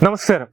നമസ്കാരം.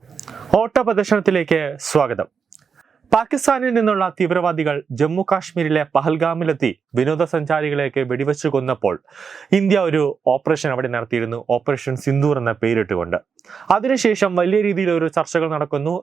ഓട്ട പ്രദർശനത്തിലേക്ക് സ്വാഗതം. പാകിസ്ഥാനിൽ നിന്നുള്ള തീവ്രവാദികൾ ജമ്മു കാശ്മീരിലെ പഹൽഗാമിലെത്തി വിനോദസഞ്ചാരികളെയൊക്കെ വെടിവെച്ചു കൊന്നപ്പോൾ ഇന്ത്യ ഒരു ഓപ്പറേഷൻ അവിടെ നടത്തിയിരുന്നു. ഓപ്പറേഷൻ സിന്ദൂർ എന്ന പേരിട്ടുകൊണ്ട്. അതിനുശേഷം വലിയ രീതിയിൽ ഒരു ചർച്ചകൾ നടക്കുന്നു.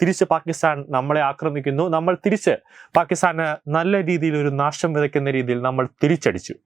തിരിച്ച് പാകിസ്ഥാൻ നമ്മളെ ആക്രമിക്കുന്നു. നമ്മൾ തിരിച്ച് പാകിസ്ഥാന് നല്ല രീതിയിൽ ഒരു നാശം വിതയ്ക്കുന്ന രീതിയിൽ നമ്മൾ തിരിച്ചടിച്ചു.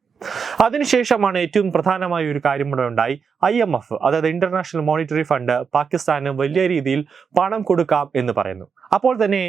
അതിനുശേഷമാണ് ഏറ്റവും പ്രധാനമായ ഒരു കാര്യം ഇവിടെ ഉണ്ടായി. ഐ എം എഫ് അതായത് ഇന്റർനാഷണൽ മോണിറ്ററി ഫണ്ട് പാകിസ്ഥാന് വലിയ രീതിയിൽ പണം കൊടുക്കാം എന്ന് പറയുന്നു. അപ്പോൾ തന്നെ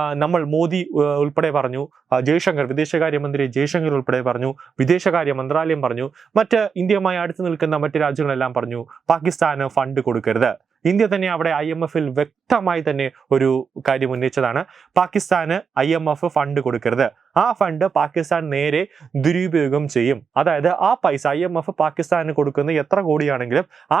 നമ്മൾ മോദി ഉൾപ്പെടെ പറഞ്ഞു ജയശങ്കർ വിദേശകാര്യമന്ത്രി ജയശങ്കർ ഉൾപ്പെടെ പറഞ്ഞു വിദേശകാര്യ മന്ത്രാലയം പറഞ്ഞു മറ്റ് ഇന്ത്യയുമായി അടുത്ത് നിൽക്കുന്ന മറ്റ് രാജ്യങ്ങളെല്ലാം പറഞ്ഞു പാകിസ്ഥാന് ഫണ്ട് കൊടുക്കരുത്. ഇന്ത്യ തന്നെ അവിടെ ഐ എം എഫിൽ വ്യക്തമായി തന്നെ ഒരു കാര്യം ഉന്നയിച്ചതാണ്. പാകിസ്ഥാന് ഐ എം എഫ് ഫണ്ട് കൊടുക്കരുത്. ആ ഫണ്ട് പാകിസ്ഥാൻ നേരെ ദുരുപയോഗം ചെയ്യും. അതായത് ആ പൈസ ഐ എം എഫ് പാകിസ്ഥാന് കൊടുക്കുന്ന എത്ര കോടിയാണെങ്കിലും ആ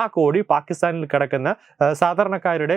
കോടി പാകിസ്ഥാനിൽ കിടക്കുന്ന സാധാരണക്കാരുടെ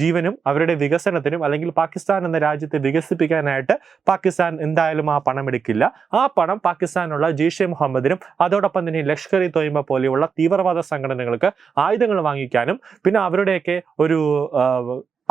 ജീവനും അവരുടെ വികസനത്തിനും അല്ലെങ്കിൽ പാകിസ്ഥാൻ എന്ന രാജ്യത്തെ വികസിപ്പിക്കാനായിട്ട് പാകിസ്ഥാൻ എന്തായാലും ആ പണം എടുക്കില്ല. ആ പണം പാകിസ്ഥാനുള്ള ജെയ്ഷെ മുഹമ്മദിനും അതോടൊപ്പം തന്നെ ലഷ്കർ ഇ തൊയ്മ പോലെയുള്ള തീവ്രവാദ സംഘടനകൾക്ക് ആയുധങ്ങൾ വാങ്ങിക്കാനും പിന്നെ അവരുടെയൊക്കെ ഒരു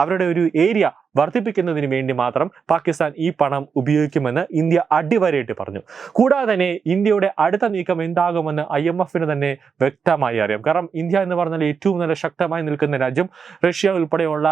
അവരുടെ ഒരു ഏരിയ വർദ്ധിപ്പിക്കുന്നതിന് വേണ്ടി മാത്രം പാകിസ്ഥാൻ ഈ പണം ഉപയോഗിക്കുമെന്ന് ഇന്ത്യ അടിവരയിട്ട് പറഞ്ഞു. കൂടാതെ തന്നെ ഇന്ത്യയുടെ അടുത്ത നീക്കം എന്താകുമെന്ന് ഐ എം എഫിന് തന്നെ വ്യക്തമായി അറിയാം. കാരണം ഇന്ത്യ എന്ന് പറഞ്ഞാൽ ഏറ്റവും നല്ല ശക്തമായി നിൽക്കുന്ന രാജ്യം. റഷ്യ ഉൾപ്പെടെയുള്ള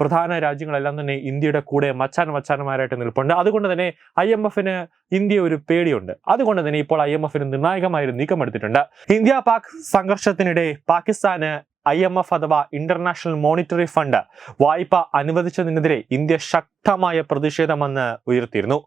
പ്രധാന രാജ്യങ്ങളെല്ലാം തന്നെ ഇന്ത്യയുടെ കൂടെ മച്ചാൻ മച്ചാന്മാരായിട്ട് നിൽപ്പുണ്ട്. അതുകൊണ്ട് തന്നെ ഐ എം എഫിന് ഇന്ത്യ ഒരു പേടിയുണ്ട്. അതുകൊണ്ട് തന്നെ ഇപ്പോൾ ഐ എം എഫിന് നിർണായകമായ ഒരു നീക്കം എടുത്തിട്ടുണ്ട്. ഇന്ത്യ പാക് സംഘർഷത്തിനിടെ പാകിസ്ഥാന് ഐ എം എഫ് അഥവാ ഇന്റർനാഷണൽ മോണിറ്ററി ഫണ്ട് വായ്പ അനുവദിച്ചതിനെതിരെ ഇന്ത്യ ശക്തമായ പ്രതിഷേധമെന്ന് ഉയർത്തിയിരുന്നു.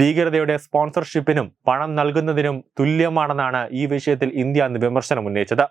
ഭീകരതയുടെ സ്പോൺസർഷിപ്പിനും പണം നൽകുന്നതിനും തുല്യമാണെന്നാണ് ഈ വിഷയത്തിൽ ഇന്ത്യ അന്ന് വിമർശനം ഉന്നയിച്ചത്.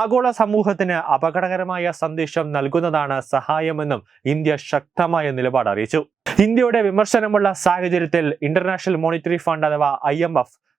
ആഗോള സമൂഹത്തിന് അപകടകരമായ സന്ദേശം നൽകുന്നതാണ് സഹായമെന്നും ഇന്ത്യ ശക്തമായ നിലപാട് അറിയിച്ചു. ഇന്ത്യയുടെ വിമർശനമുള്ള സാഹചര്യത്തിൽ ഇന്റർനാഷണൽ മോണിറ്ററി ഫണ്ട് അഥവാ ഐ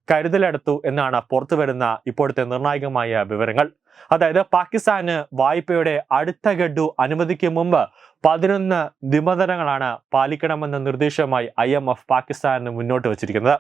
കരുതലെടുത്തു എന്നാണ് പുറത്തുവരുന്ന ഇപ്പോഴത്തെ നിർണായകമായ വിവരങ്ങൾ. അതായത് പാകിസ്ഥാന് വായ്പയുടെ അടുത്ത ഗഡു അനുമതിക്ക് മുമ്പ് പതിനൊന്ന് നിബന്ധനകളാണ് പാലിക്കണമെന്ന നിർദ്ദേശവുമായി ഐ എം എഫ് പാകിസ്ഥാന് മുന്നോട്ട് വച്ചിരിക്കുന്നത്.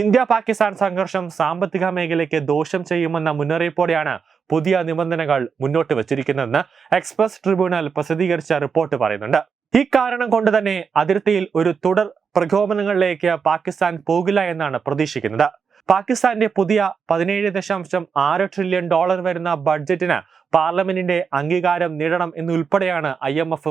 ഇന്ത്യ പാകിസ്ഥാൻ സംഘർഷം സാമ്പത്തിക മേഖലയ്ക്ക് ദോഷം ചെയ്യുമെന്ന മുന്നറിയിപ്പോടെയാണ് പുതിയ നിബന്ധനകൾ മുന്നോട്ട് വച്ചിരിക്കുന്നതെന്ന് എക്സ്പ്രസ് ട്രിബ്യൂണൽ പ്രസിദ്ധീകരിച്ച റിപ്പോർട്ട് പറയുന്നുണ്ട്. ഈ കാരണം കൊണ്ട് തന്നെ അതിർത്തിയിൽ ഒരു തുടർ പ്രകോപനങ്ങളിലേക്ക് പാകിസ്ഥാൻ പോകില്ല എന്നാണ് പ്രതീക്ഷിക്കുന്നത്. പാകിസ്ഥാന്റെ പുതിയ പതിനേഴ് ദശാംശം ആറ് ട്രില്യൺ ഡോളർ വരുന്ന ബഡ്ജറ്റിന് പാർലമെന്റിന്റെ അംഗീകാരം നേടണം എന്നുൾപ്പെടെയാണ് ഐ എം എഫ്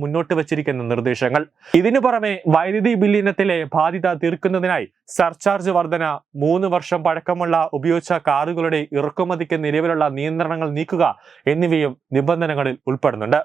മുന്നോട്ട് വച്ചിരിക്കുന്ന നിർദ്ദേശങ്ങൾ. ഇതിനു പുറമെ വൈദ്യുതി ബില്ലിനത്തിലെ ബാധ്യത തീർക്കുന്നതിനായി സർചാർജ് വർധന മൂന്ന് വർഷം പഴക്കമുള്ള ഉപയോഗിച്ച കാറുകളുടെ ഇറക്കുമതിക്ക് നിലവിലുള്ള നിയന്ത്രണങ്ങൾ നീക്കുക എന്നിവയും നിബന്ധനകളിൽ ഉൾപ്പെടുന്നുണ്ട്.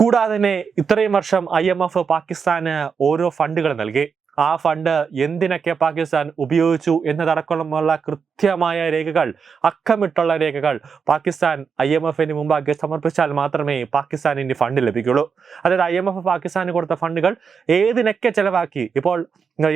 കൂടാതെ തന്നെ ഇത്രയും വർഷം ഐ എം എഫ് പാകിസ്ഥാന് ഓരോ ഫണ്ടുകൾ നൽകി. ആ ഫണ്ട് എന്തിനൊക്കെ പാകിസ്ഥാൻ ഉപയോഗിച്ചു എന്നതടക്കമുള്ള കൃത്യമായ രേഖകൾ അക്കമിട്ടുള്ള രേഖകൾ പാകിസ്ഥാൻ ഐ എം എഫിന് മുമ്പാകെ സമർപ്പിച്ചാൽ മാത്രമേ പാകിസ്ഥാൻ ഇനി ഫണ്ട് ലഭിക്കുള്ളൂ. അതായത് ഐ എം എഫ് പാകിസ്ഥാന് കൊടുത്ത ഫണ്ടുകൾ ഏതിനൊക്കെ ചെലവാക്കി? ഇപ്പോൾ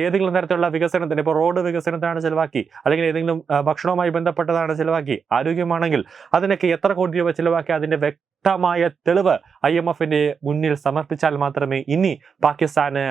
ഏതെങ്കിലും തരത്തിലുള്ള വികസനത്തിന് ഇപ്പോൾ റോഡ് വികസനത്തിനാണ് ചിലവാക്കി അല്ലെങ്കിൽ ഏതെങ്കിലും ഭക്ഷണവുമായി ബന്ധപ്പെട്ടതാണ് ചിലവാക്കി ആരോഗ്യമാണെങ്കിൽ അതിനൊക്കെ എത്ര കോടി രൂപ ചിലവാക്കി അതിന്റെ വ്യക്തമായ തെളിവ് ഐ എം എഫിന്റെ മുന്നിൽ സമർപ്പിച്ചാൽ മാത്രമേ ഇനി പാകിസ്ഥാന്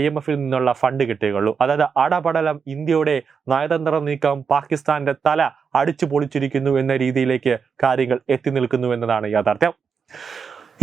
ഐ എം എഫിൽ നിന്നുള്ള ഫണ്ട് കിട്ടുകയുള്ളൂ. അതായത് അടപടലം ഇന്ത്യയുടെ നയതന്ത്ര നീക്കം പാകിസ്ഥാന്റെ തല അടിച്ചു പൊളിച്ചിരിക്കുന്നു എന്ന രീതിയിലേക്ക് കാര്യങ്ങൾ എത്തി നിൽക്കുന്നു എന്നതാണ് യാഥാർത്ഥ്യം.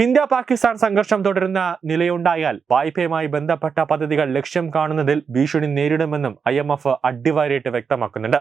ഇന്ത്യ പാകിസ്ഥാൻ സംഘർഷം തുടരുന്ന നിലയുണ്ടായാൽ വായ്പയുമായി ബന്ധപ്പെട്ട പദ്ധതികൾ ലക്ഷ്യം കാണുന്നതിൽ ഭീഷണി നേരിടുമെന്നും ഐ എം എഫ് അടിവാരിയിട്ട് വ്യക്തമാക്കുന്നുണ്ട്.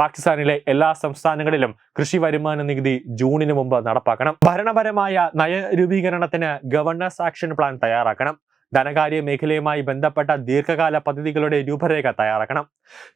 പാകിസ്ഥാനിലെ എല്ലാ സംസ്ഥാനങ്ങളിലും കൃഷി വരുമാന നികുതി ജൂണിന് മുമ്പ് നടപ്പാക്കണം. ഭരണപരമായ നയരൂപീകരണത്തിന് ഗവർണൻസ് ആക്ഷൻ പ്ലാൻ തയ്യാറാക്കണം. ധനകാര്യ മേഖലയുമായി ബന്ധപ്പെട്ട ദീർഘകാല പദ്ധതികളുടെ രൂപരേഖ തയ്യാറാക്കണം.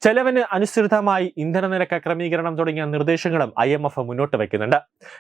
ചെലവിന് അനുസൃതമായി ഇന്ധന നിരക്ക് ക്രമീകരണം തുടങ്ങിയ നിർദ്ദേശങ്ങളും ഐ എം എഫ് മുന്നോട്ട് വയ്ക്കുന്നുണ്ട്.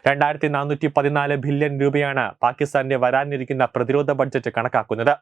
രണ്ടായിരത്തി നാനൂറ്റി പതിനാല് ബില്യൺ രൂപയാണ് പാകിസ്ഥാന്റെ വരാനിരിക്കുന്ന പ്രതിരോധ ബഡ്ജറ്റ് കണക്കാക്കുന്നത്.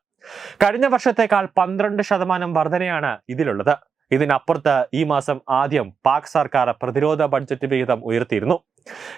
കഴിഞ്ഞ വർഷത്തേക്കാൾ പന്ത്രണ്ട് ശതമാനം വർധനയാണ് ഇതിലുള്ളത്. ഇതിനപ്പുറത്ത് ഈ മാസം ആദ്യം പാക് സർക്കാർ പ്രതിരോധ ബഡ്ജറ്റ് വിഹിതം ഉയർത്തിയിരുന്നു.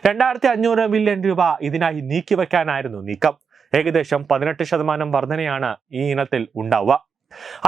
രണ്ടായിരത്തി അഞ്ഞൂറ് ബില്യൺ രൂപ ഇതിനായി നീക്കിവെക്കാനായിരുന്നു നീക്കം. ഏകദേശം പതിനെട്ട് ശതമാനം വർധനയാണ് ഈ ഇനത്തിൽ ഉണ്ടാവുക.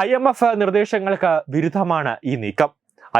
ഐ എം എഫ് നിർദ്ദേശങ്ങൾക്ക് വിരുദ്ധമാണ് ഈ നീക്കം.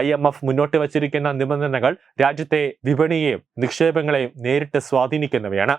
ഐ എം എഫ് മുന്നോട്ട് വച്ചിരിക്കുന്ന നിബന്ധനകൾ രാജ്യത്തെ വിപണിയെയും നിക്ഷേപങ്ങളെയും നേരിട്ട് സ്വാധീനിക്കുന്നവയാണ്.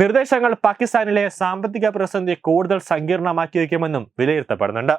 നിർദ്ദേശങ്ങൾ പാകിസ്ഥാനിലെ സാമ്പത്തിക പ്രതിസന്ധി കൂടുതൽ സങ്കീർണമാക്കിയിരിക്കുമെന്നും വിലയിരുത്തപ്പെടുന്നുണ്ട്.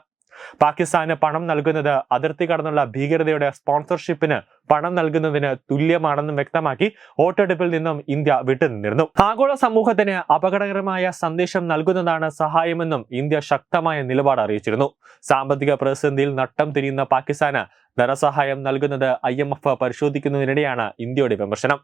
പാകിസ്ഥാന് പണം നൽകുന്നത് അതിർത്തി കടന്നുള്ള ഭീകരതയുടെ സ്പോൺസർഷിപ്പിന് പണം നൽകുന്നതിന് തുല്യമാണെന്നും വ്യക്തമാക്കി വോട്ടെടുപ്പിൽ നിന്നും ഇന്ത്യ വിട്ടുനിന്നിരുന്നു. ആഗോള സമൂഹത്തിന് അപകടകരമായ സന്ദേശം നൽകുന്നതാണ് സഹായമെന്നും ഇന്ത്യ ശക്തമായ നിലപാട് അറിയിച്ചിരുന്നു. സാമ്പത്തിക പ്രതിസന്ധിയിൽ നട്ടം തിരിയുന്ന പാകിസ്ഥാന് ധനസഹായം നൽകുന്നത് ഐ എം എഫ് പരിശോധിക്കുന്നതിനിടെയാണ് ഇന്ത്യയുടെ വിമർശനം.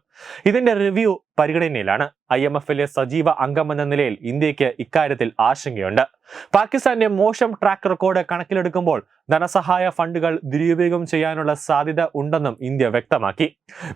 ഇതിന്റെ റിവ്യൂ പരിഗണനയിലാണ് ഐ എം എഫിലെ സജീവ അംഗമെന്ന നിലയിൽ ഇന്ത്യയ്ക്ക് ഇക്കാര്യത്തിൽ ആശങ്കയുണ്ട്. പാകിസ്ഥാന്റെ മോശം ട്രാക്ക് റെക്കോർഡ് കണക്കിലെടുക്കുമ്പോൾ ധനസഹായ ഫണ്ടുകൾ ദുരുപയോഗം ചെയ്യാനുള്ള സാധ്യത ഉണ്ടെന്നും ഇന്ത്യ വ്യക്തമാക്കി.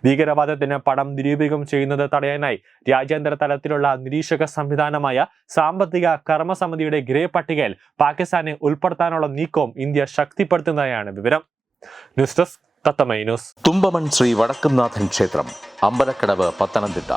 ഭീകരവാദത്തിന് പണം ദുരുപയോഗം ചെയ്യുന്നത് തടയാനായി രാജ്യാന്തര തലത്തിലുള്ള നിരീക്ഷക സംവിധാനമായ സാമ്പത്തിക കർമ്മസമിതിയുടെ ഗ്രേ പട്ടികയിൽ പാകിസ്ഥാനെ ഉൾപ്പെടുത്താനുള്ള നീക്കവും ഇന്ത്യ ശക്തിപ്പെടുത്തുന്നതായാണ് വിവരം. News desk Thathamai news Thumpamon Shri Vadakkumnathan ക്ഷേത്രം അമ്പലക്കടവ് പത്തനംതിട്ട.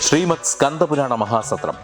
ശ്രീമത് സ്കന്ദപുരാണ മഹാസത്രം.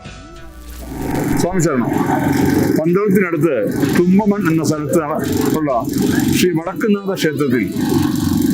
സ്വാമി ശരണം. പന്തളത്തിനടുത്ത് തുമ്പമൺ എന്ന സ്ഥലത്ത് ഉള്ള ശ്രീ വടക്കുംനാഥ ക്ഷേത്രത്തിൽ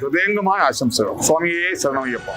ഹൃദയംഗമായ ആശംസകൾ സ്വാമിയെ ശരണമയ്യപ്പ